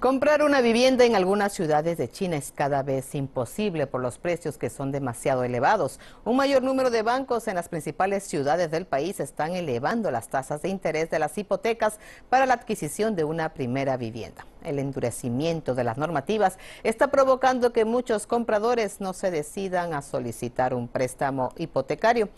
Comprar una vivienda en algunas ciudades de China es cada vez imposible por los precios que son demasiado elevados. Un mayor número de bancos en las principales ciudades del país están elevando las tasas de interés de las hipotecas para la adquisición de una primera vivienda. El endurecimiento de las normativas está provocando que muchos compradores no se decidan a solicitar un préstamo hipotecario.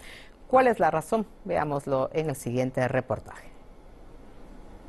¿Cuál es la razón? Veámoslo en el siguiente reportaje.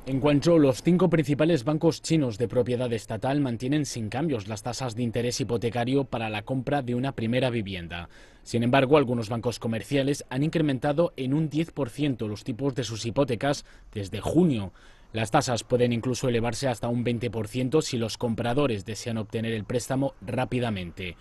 En Guangzhou, los cinco principales bancos chinos de propiedad estatal mantienen sin cambios las tasas de interés hipotecario para la compra de una primera vivienda. Sin embargo, algunos bancos comerciales han incrementado en un 10% los tipos de sus hipotecas desde junio. Las tasas pueden incluso elevarse hasta un 20% si los compradores desean obtener el préstamo rápidamente.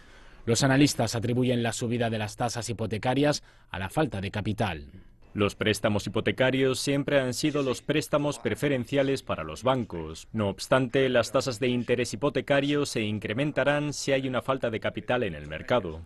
Los analistas atribuyen la subida de las tasas hipotecarias a la falta de capital. Los préstamos hipotecarios siempre han sido los préstamos preferenciales para los bancos. No obstante, las tasas de interés hipotecario se incrementarán si hay una falta de capital en el mercado.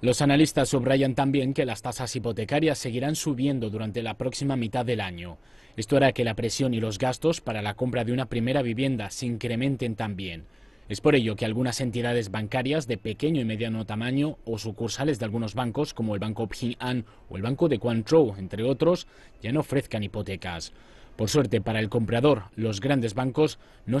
Los analistas subrayan también que las tasas hipotecarias seguirán subiendo durante la próxima mitad del año. Esto hará que la presión y los gastos para la compra de una primera vivienda se incrementen también. Es por ello que algunas entidades bancarias de pequeño y mediano tamaño o sucursales de algunos bancos como el Banco Ping An o el Banco de Guangzhou, entre otros, ya no ofrezcan hipotecas. Por suerte para el comprador, los grandes bancos no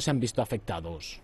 se han visto afectados.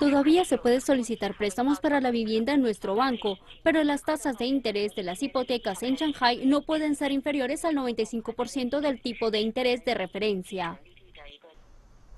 Todavía se puede solicitar préstamos para la vivienda en nuestro banco, pero las tasas de interés de las hipotecas en Shanghai no pueden ser inferiores al 95% del tipo de interés de referencia.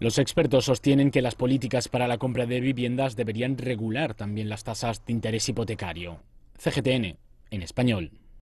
Los expertos sostienen que las políticas para la compra de viviendas deberían regular también las tasas de interés hipotecario. CGTN, en español.